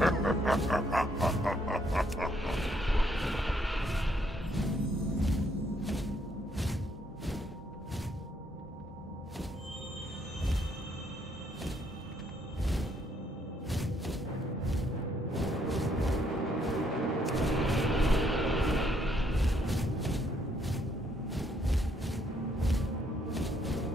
Ha ha ha ha ha ha!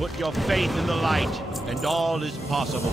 Put your faith in the light, and all is possible.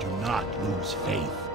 Do not lose faith.